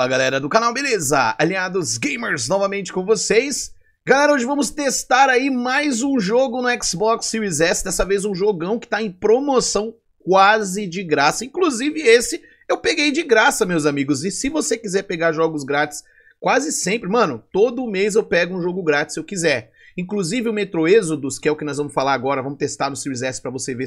Fala galera do canal, beleza? Aliados Gamers novamente com vocês. Galera, hoje vamos testar aí mais um jogo no Xbox Series S, dessa vez um jogão que tá em promoção quase de graça. Inclusive esse eu peguei de graça, meus amigos. E se você quiser pegar jogos grátis quase sempre, mano, todo mês eu pego um jogo grátis se eu quiser. Inclusive o Metro Exodus, que é o que nós vamos falar agora, vamos testar no Series S para você ver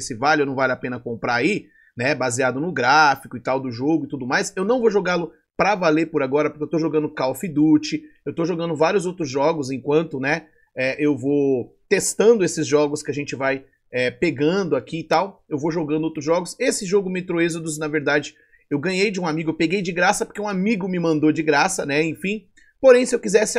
se vale ou não vale a pena comprar aí né, baseado no gráfico e tal do jogo e tudo mais. Eu não vou jogá-lo pra valer por agora, porque eu tô jogando Call of Duty, eu tô jogando vários outros jogos enquanto, né, é, eu vou testando esses jogos que a gente vai é, pegando aqui e tal. Eu vou jogando outros jogos. Esse jogo Metro Exodus, na verdade, eu ganhei de um amigo, eu peguei de graça porque um amigo me mandou de graça, né, enfim. Porém, se eu quisesse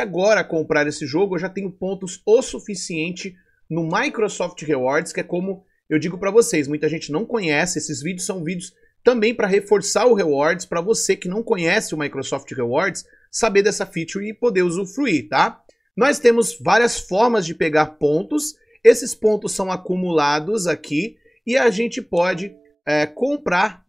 agora comprar esse jogo, eu já tenho pontos o suficiente no Microsoft Rewards, que é como eu digo para vocês, muita gente não conhece, esses vídeos são vídeos também para reforçar o Rewards, para você que não conhece o Microsoft Rewards, saber dessa feature e poder usufruir, tá? Nós temos várias formas de pegar pontos, esses pontos são acumulados aqui e a gente pode é, comprar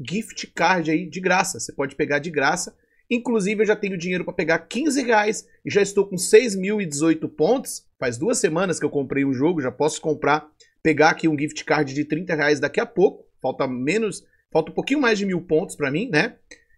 gift card aí de graça, você pode pegar de graça, inclusive eu já tenho dinheiro para pegar 15 reais e já estou com 6.018 pontos, faz duas semanas que eu comprei um jogo, já posso comprar pegar aqui um gift card de 30 reais daqui a pouco. Falta menos, falta um pouquinho mais de mil pontos para mim, né?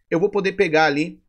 Eu vou poder pegar ali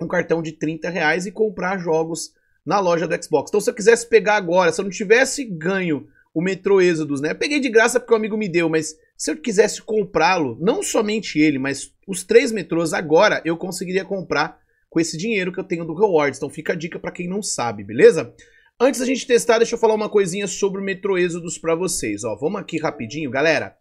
um cartão de 30 reais e comprar jogos na loja do Xbox. Então se eu quisesse pegar agora, se eu não tivesse ganho o Metro Exodus, né? Eu peguei de graça porque o amigo me deu, mas se eu quisesse comprá-lo, não somente ele, mas os três metrôs agora, eu conseguiria comprar com esse dinheiro que eu tenho do Rewards. Então fica a dica para quem não sabe, beleza? Antes da gente testar, deixa eu falar uma coisinha sobre o Metro Exodus para vocês. Ó, vamos aqui rapidinho, galera.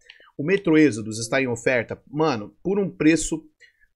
O Metro Exodus está em oferta, mano, por um preço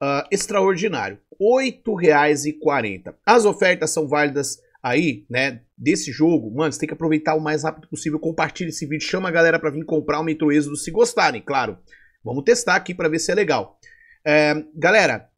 uh, extraordinário. R$ 8,40. As ofertas são válidas aí, né, desse jogo. Mano, você tem que aproveitar o mais rápido possível. Compartilhe esse vídeo, chama a galera para vir comprar o Metro Exodus se gostarem, claro. Vamos testar aqui para ver se é legal. É, galera,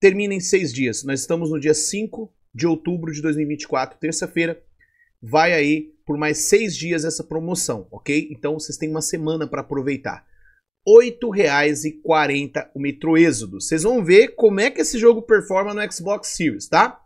termina em seis dias. Nós estamos no dia 5 de outubro de 2024, terça-feira vai aí por mais seis dias essa promoção, ok? Então vocês têm uma semana para aproveitar. R$ 8,40 o Metro Êxodo. Vocês vão ver como é que esse jogo performa no Xbox Series, tá?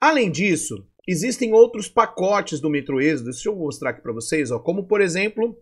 Além disso, existem outros pacotes do Metro Êxodo. Deixa eu mostrar aqui para vocês, ó, como por exemplo,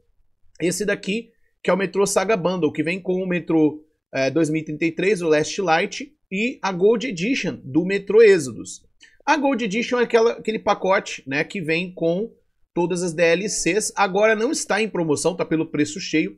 esse daqui, que é o Metro Saga Bundle, que vem com o Metro é, 2033, o Last Light, e a Gold Edition do Metro Exodus. A Gold Edition é aquela, aquele pacote né, que vem com todas as DLCs. Agora não está em promoção, está pelo preço cheio.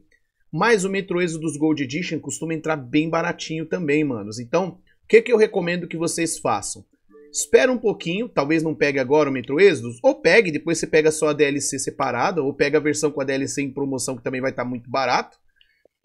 Mas o Metro Exodus Gold Edition costuma entrar bem baratinho também, manos. Então, o que, que eu recomendo que vocês façam? Espera um pouquinho, talvez não pegue agora o Metro Exodus, ou pegue, depois você pega só a DLC separada, ou pega a versão com a DLC em promoção, que também vai estar tá muito barato.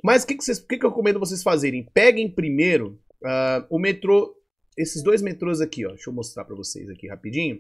Mas o que, que, que, que eu recomendo vocês fazerem? Peguem primeiro uh, o Metro esses dois metrôs aqui, ó, deixa eu mostrar para vocês aqui rapidinho,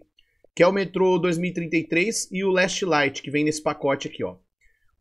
que é o metrô 2033 e o Last Light, que vem nesse pacote aqui, ó.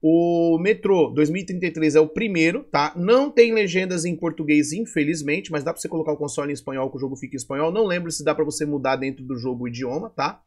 O metrô 2033 é o primeiro, tá? Não tem legendas em português, infelizmente, mas dá para você colocar o console em espanhol que o jogo fica em espanhol. Não lembro se dá para você mudar dentro do jogo o idioma, tá?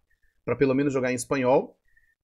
Para pelo menos jogar em espanhol.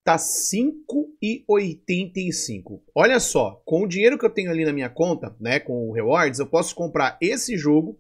Tá 5,85. Olha só, com o dinheiro que eu tenho ali na minha conta, né, com o Rewards, eu posso comprar esse jogo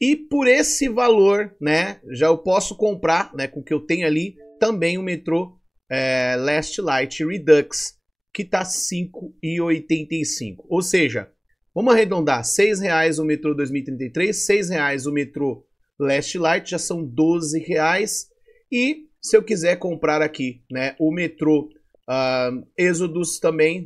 e por esse valor, né, já eu posso comprar, né, com o que eu tenho ali, também o metrô é, Last Light Redux, que tá 5,85. Ou seja, vamos arredondar, R$ reais o metrô 2033, R$ reais o metrô Last Light, já são R$ reais. E se eu quiser comprar aqui, né, o metrô uh, Exodus também,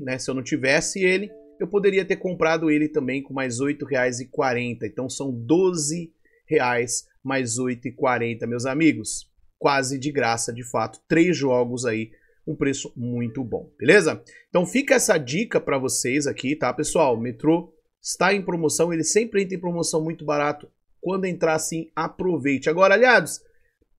né, se eu não tivesse ele, eu poderia ter comprado ele também com mais R$ 8,40. Então são R$ reais mais R$ 8,40, meus amigos. Quase de graça, de fato. Três jogos aí, um preço muito bom, beleza? Então fica essa dica para vocês aqui, tá, pessoal? Metrô está em promoção, ele sempre entra em promoção muito barato. Quando entrar assim, aproveite. Agora, aliados,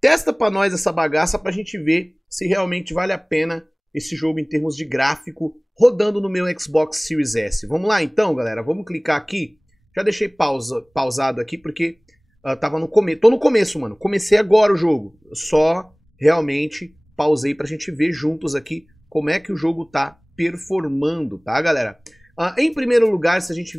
testa para nós essa bagaça para a gente ver se realmente vale a pena esse jogo em termos de gráfico rodando no meu Xbox Series S. Vamos lá então, galera, vamos clicar aqui. Já deixei pausa, pausado aqui porque uh, tava no começo. Tô no começo, mano. Comecei agora o jogo. Só realmente pausei pra gente ver juntos aqui como é que o jogo tá performando, tá, galera? Uh, em primeiro lugar, se a gente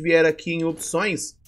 vier aqui em opções,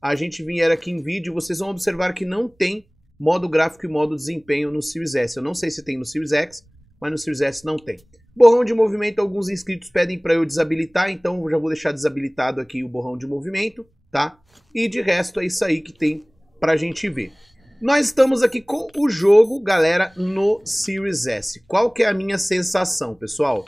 a gente vier aqui em vídeo, vocês vão observar que não tem modo gráfico e modo desempenho no Series S. Eu não sei se tem no Series X, mas no Series S não tem. Borrão de movimento, alguns inscritos pedem para eu desabilitar, então eu já vou deixar desabilitado aqui o borrão de movimento, tá? E de resto é isso aí que tem pra gente ver. Nós estamos aqui com o jogo, galera, no Series S. Qual que é a minha sensação, pessoal?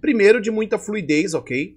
Primeiro, de muita fluidez, ok?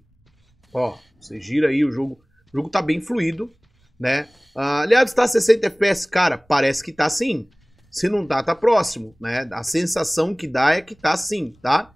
Ó, você gira aí, o jogo, o jogo tá bem fluido, né? Uh, aliás, tá 60 FPS, cara, parece que tá sim. Se não tá, tá próximo, né? A sensação que dá é que tá sim, tá?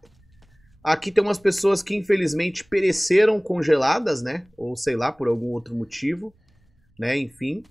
Aqui tem umas pessoas que infelizmente pereceram congeladas, né? Ou sei lá, por algum outro motivo, né? Enfim.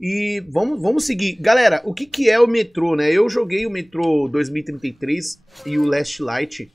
E vamos, vamos seguir. Galera, o que, que é o metrô, né? Eu joguei o metrô 2033 e o Last Light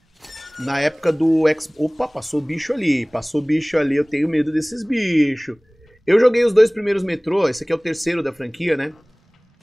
na época do X... Opa, passou bicho ali, passou bicho ali, eu tenho medo desses bichos. Eu joguei os dois primeiros metrô, esse aqui é o terceiro da franquia, né?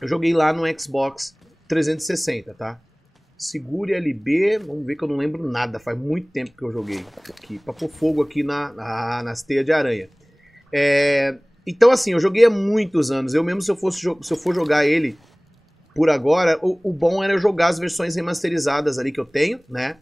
Eu joguei lá no Xbox 360, tá? Segure LB, vamos ver que eu não lembro nada, faz muito tempo que eu joguei aqui, pra pôr fogo aqui na, na, nas teias de aranha. É, então assim, eu joguei há muitos anos, eu mesmo se eu, fosse, se eu for jogar ele por agora, o, o bom era jogar as versões remasterizadas ali que eu tenho, né?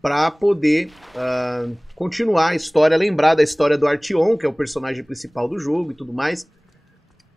Pra poder uh, continuar a história, lembrar da história do Artion, que é o personagem principal do jogo e tudo mais.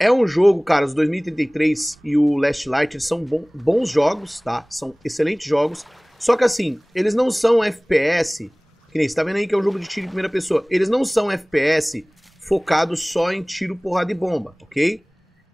É um jogo, cara, os 2033 e o Last Light são bons jogos, tá? São excelentes jogos. Só que assim, eles não são FPS, que nem você tá vendo aí que é um jogo de tiro em primeira pessoa. Eles não são FPS focados só em tiro, porrada e bomba, ok?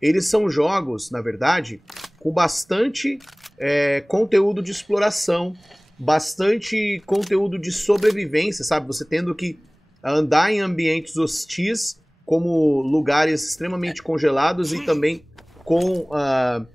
Eles são jogos, na verdade, com bastante é, conteúdo de exploração, bastante conteúdo de sobrevivência, sabe? Você tendo que andar em ambientes hostis como lugares extremamente congelados e também com uh,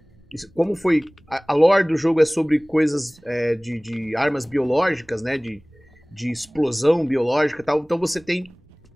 como foi a, lore do jogo é sobre coisas é, de, de, armas biológicas, né, de, de explosão biológica e tal. Então você tem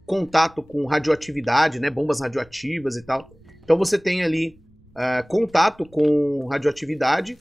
contato com radioatividade, né, bombas radioativas e tal. Então você tem ali uh, contato com radioatividade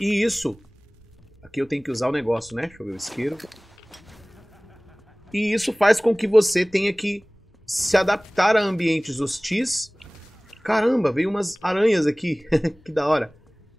e isso aqui eu tenho que usar o negócio, né? Deixa eu ver o isqueiro. E isso faz com que você tenha que se adaptar a ambientes hostis. Caramba, veio umas aranhas aqui, que da hora.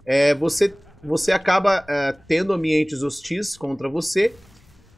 É, você, você acaba é, tendo ambientes hostis contra você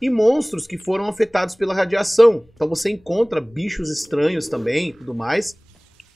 e monstros que foram afetados pela radiação. Então você encontra bichos estranhos também tudo mais,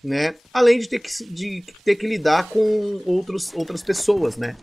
né? Além de ter que, de ter que lidar com outros, outras pessoas, né?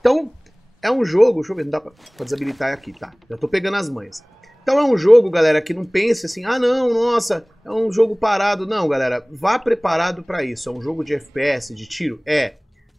Então, é um jogo... Deixa eu ver, não dá pra, pra desabilitar aqui, tá? Já tô pegando as manhas. Então é um jogo, galera, que não pense assim, ah não, nossa, é um jogo parado. Não, galera, vá preparado para isso. É um jogo de FPS, de tiro? É.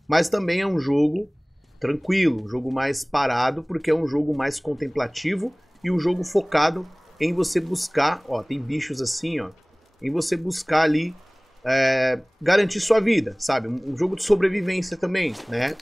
Mas também é um jogo tranquilo, um jogo mais parado, porque é um jogo mais contemplativo e um jogo focado em você buscar, ó, tem bichos assim, ó, em você buscar ali é, garantir sua vida, sabe? Um, um jogo de sobrevivência também, né?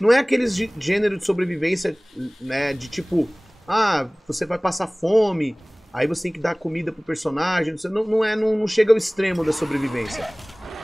Não é aqueles de gênero de sobrevivência, né, de tipo, ah, você vai passar fome, aí você tem que dar comida pro personagem. Não, não, é, não, não chega ao extremo da sobrevivência.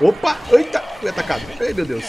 Opa! Eita! Fui atacado. Ai, meu Deus.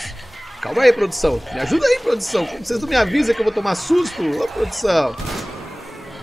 Calma aí, produção. Me ajuda aí, produção. Vocês não me avisam que eu vou tomar susto? Ô, produção.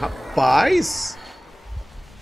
Rapaz.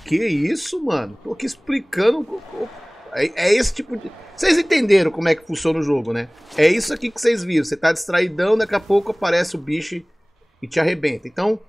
Que isso, mano? Tô aqui explicando. É, é esse tipo de... Vocês entenderam como é que funciona o jogo, né? É isso aqui que vocês viram. Você tá distraidão, daqui a pouco aparece o bicho e te arrebenta. Então,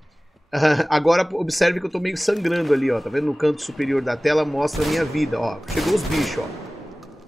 agora observe que eu tô meio sangrando ali, ó. Tá vendo? No canto superior da tela mostra a minha vida, ó. Chegou os bichos, ó.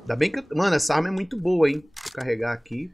Ainda bem que... Mano, essa arma é muito boa, hein? Vou carregar aqui.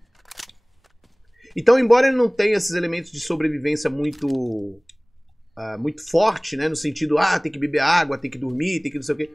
Então, embora ele não tenha esses elementos de sobrevivência muito... Uh, muito forte, né? No sentido, ah, tem que beber água, tem que dormir, tem que não sei o quê.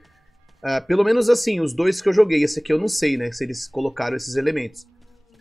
Uh, pelo menos assim, os dois que eu joguei. Esse aqui eu não sei, né? Se eles colocaram esses elementos.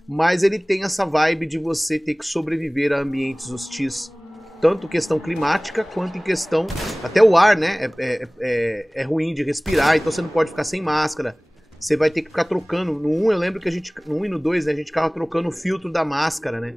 Mas ele tem essa vibe de você ter que sobreviver a ambientes hostis tanto questão climática quanto em questão. Até o ar, né? É, é, é, é, ruim de respirar, então você não pode ficar sem máscara. Você vai ter que ficar trocando. No 1 eu lembro que a gente. No 1 e no 2, né, a gente ficava trocando o filtro da máscara, né?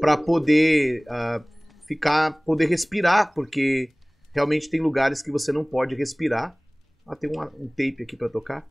Pra poder uh, ficar. poder respirar, porque realmente tem lugares que você não pode respirar. Ah, tem um, um tape aqui pra tocar.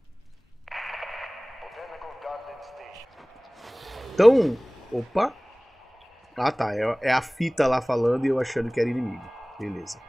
Então, opa, ah, tá. É, é, a fita lá falando e eu achando que era inimigo. Beleza.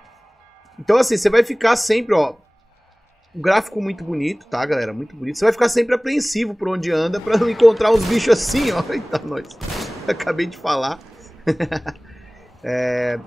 Então, assim, você vai ficar sempre, ó... um gráfico muito bonito, tá, galera? Muito bonito. Você vai ficar sempre apreensivo por onde anda pra não encontrar uns bichos assim, ó. Eita, nós. Acabei de falar. é...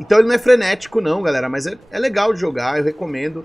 Então ele não é frenético não, galera, mas é, é, legal de jogar, eu recomendo.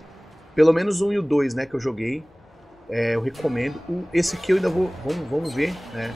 Pelo menos um e o dois, né, que eu joguei. É, eu recomendo. O, esse aqui eu ainda vou... Vamos, vamos ver, né?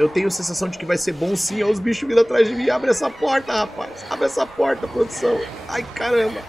Eu tenho a sensação de que vai ser bom sim. Olha os bichos vindo atrás de mim. Abre essa porta, rapaz. Abre essa porta, produção. Ai, caramba.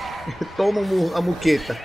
Toma a muqueta.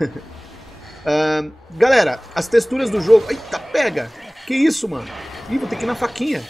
uh, galera, as texturas do jogo... Eita, pega! Que isso, mano? Ih, vou ter que ir na faquinha.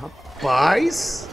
Rapaz...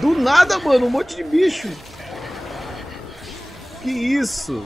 Do nada, mano, um monte de bicho. Que isso?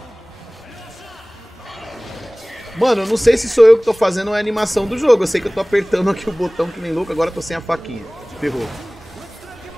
Mano, eu não sei se sou eu que tô fazendo a animação do jogo. Eu sei que eu tô apertando aqui o botão que nem louco, agora eu tô sem a faquinha. Ferrou.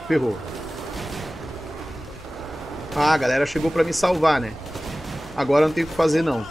Ferrou. Ah, a galera chegou pra me salvar, né? Agora não tem o que fazer, não.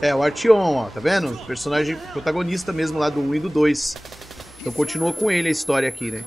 É, o Artion, ó, tá vendo? Personagem protagonista mesmo lá do 1 e do 2. Então continua com ele a história aqui, né?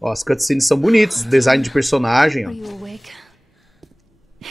Ó, as cutscenes são bonitos, o design de personagem, ó.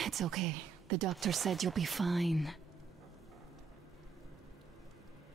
It's okay. The doctor said you'll be fine.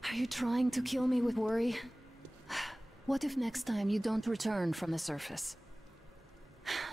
Are you trying to kill me with worry? What if next time you don't return from the surface?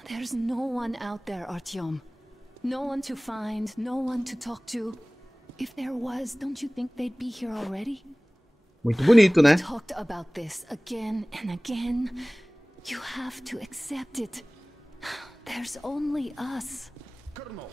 There's no one out there, Artyom. No one to find, no one to talk to. If there was, don't you think they'd be here already? Muito bonito, né? Talked about this again and again. You have to accept it. There's only us. Colonel.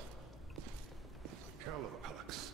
Hello, Alex.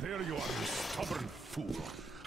There you are, you stubborn fool.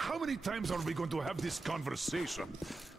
How many times are we going to have this conversation?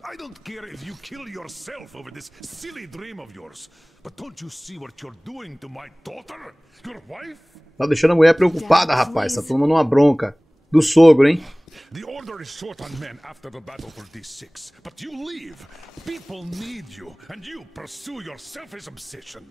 I don't care if you kill yourself over this silly dream of yours. But don't you see what you're doing to my daughter? Your wife? Tá deixando a mulher preocupada, rapaz. Tá tomando uma bronca do sogro, hein? The order is short on men after the battle for D6, but you leave. People need you, and you pursue your selfish obsession.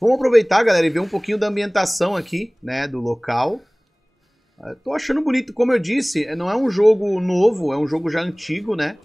Vamos aproveitar, galera, e ver um pouquinho da ambientação aqui, né, do local. Tô achando bonito, como eu disse, não é um jogo novo, é um jogo já antigo, né?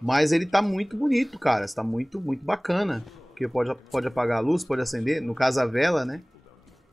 Mas ele tá muito bonito, cara, está muito, muito bacana. Que pode, pode apagar a luz, pode acender, no caso a vela, né?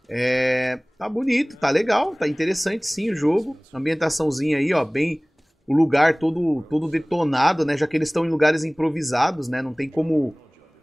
É, tá bonito, tá legal, tá interessante sim o jogo. Ambientaçãozinha aí, ó, bem o lugar todo todo detonado, né? Já que eles estão em lugares improvisados, né? Não tem como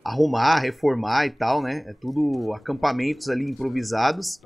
arrumar, reformar e tal, né? É tudo acampamentos ali improvisados.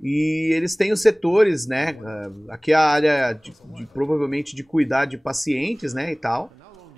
E eles têm os setores, né? Ah, aqui é a área de, de, provavelmente de cuidar de pacientes, né? E tal.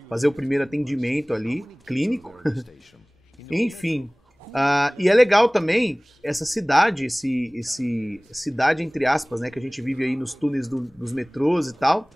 Fazer o primeiro atendimento ali, clínico. Enfim, Uh, e é legal também essa cidade, esse, esse cidade entre aspas, né, que a gente vive aí nos túneis do, dos metrôs e tal.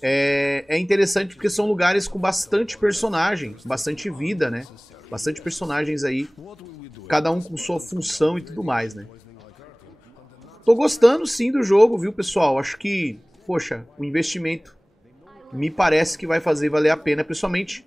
É, é, interessante porque são lugares com bastante personagem, bastante vida, né? Bastante personagens aí, cada um com sua função e tudo mais, né? Tô gostando sim do jogo, viu, pessoal? Acho que, poxa, o investimento me parece que vai fazer valer a pena, principalmente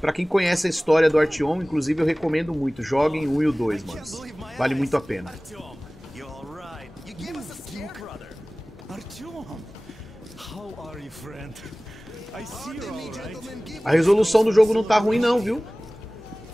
Pra quem conhece a história do Artyom, inclusive eu recomendo muito. Joguem o 1 e o 2, mano. Vale muito a pena. A resolução do jogo não tá ruim não, viu?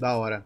Da hora.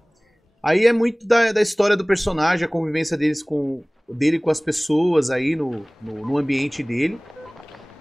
Aí é muito da, da história do personagem, a convivência deles com dele com as pessoas aí no, no, no ambiente dele.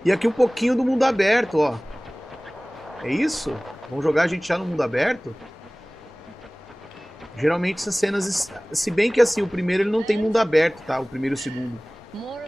E aqui um pouquinho do mundo aberto, ó. É isso? Vamos jogar a gente já no mundo aberto? Geralmente essas cenas... Se bem que assim, o primeiro ele não tem mundo aberto, tá? O primeiro e o segundo.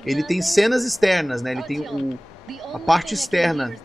Ele tem cenas externas, né? Ele tem o, a parte externa.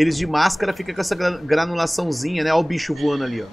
Eles de máscara ficam com essa granulaçãozinha, né? Olha o bicho voando ali, ó.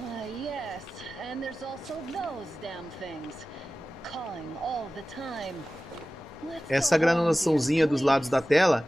Essa granulaçãozinha dos lados da tela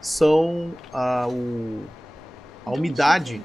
são a, ah, o, a umidade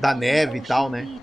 da neve e tal, né?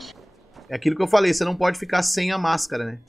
É aquilo que eu falei, você não pode ficar sem a máscara, né?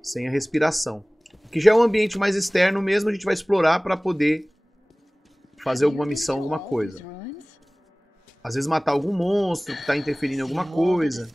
Sem a respiração. Que já é um ambiente mais externo mesmo, a gente vai explorar para poder fazer alguma missão, alguma coisa. Às vezes matar algum monstro que está interferindo em alguma coisa.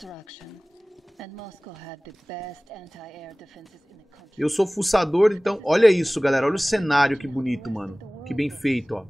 Eu sou fuçador, então... Olha isso, galera. Olha o cenário, que bonito, mano. Que bem feito, ó.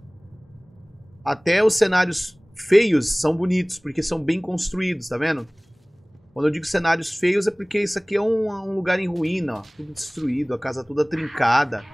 Até os cenários feios são bonitos, porque são bem construídos, tá vendo? Quando eu digo cenários feios é porque isso aqui é um, um lugar em ruína, ó. Tudo destruído, a casa toda trincada.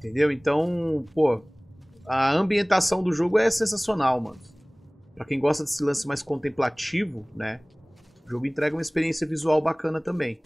Entendeu? Então, pô, a ambientação do jogo é sensacional, mano. Pra quem gosta desse lance mais contemplativo, né? O jogo entrega uma experiência visual bacana também.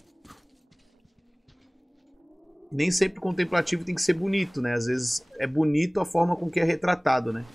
Nem sempre contemplativo tem que ser bonito, né? Às vezes é bonito a forma com que é retratado, né?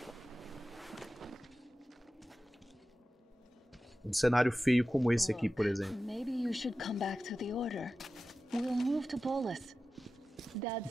Um cenário feio como esse aqui, por exemplo.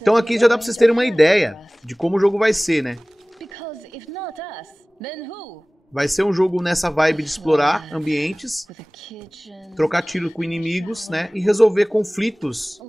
Então aqui já dá pra vocês terem uma ideia de como o jogo vai ser, né? Vai ser um jogo nessa vibe de explorar ambientes, trocar tiro com inimigos, né? E resolver conflitos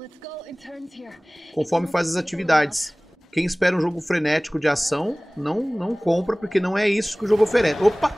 conforme faz as atividades. Quem espera um jogo frenético de ação, não, não compra, porque não é isso que o jogo oferece. Opa!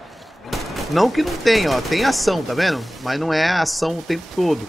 Não que não tem, ó. Tem ação, tá vendo? Mas não é ação o tempo todo.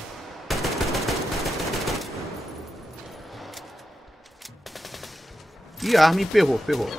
E a arma emperrou, ferrou.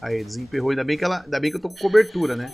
Aí, desemperrou. Ainda bem que ela. Ainda bem que eu tô com cobertura, né?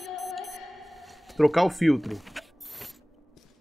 Trocar o filtro.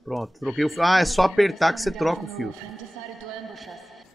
Pronto, troquei o filtro. Ah, é só apertar que você troca o filtro.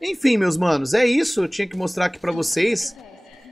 Enfim, meus manos, é isso. Eu tinha que mostrar aqui pra vocês.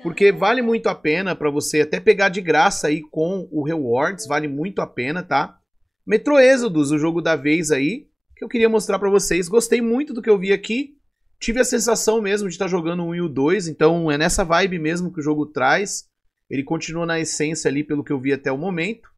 Porque vale muito a pena pra você até pegar de graça aí com o Rewards. Vale muito a pena, tá? Metro Exodus, o jogo da vez aí. Que eu queria mostrar pra vocês. Gostei muito do que eu vi aqui. Tive a sensação mesmo de estar jogando o 1 e o 2, então é nessa vibe mesmo que o jogo traz. Ele continua na essência ali pelo que eu vi até o momento.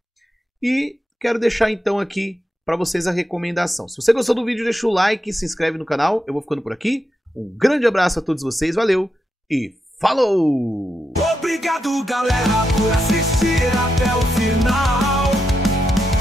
E quero deixar então aqui para vocês a recomendação. Se você gostou do vídeo, deixa o like, se inscreve no canal. Eu vou ficando por aqui. Um grande abraço a todos vocês, valeu e falou! Obrigado galera por assistir até o final.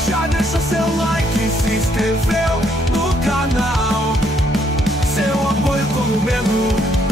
Já deixa seu like, se inscreveu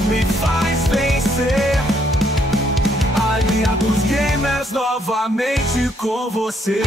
me faz vencer. Aliados Gamers novamente com você.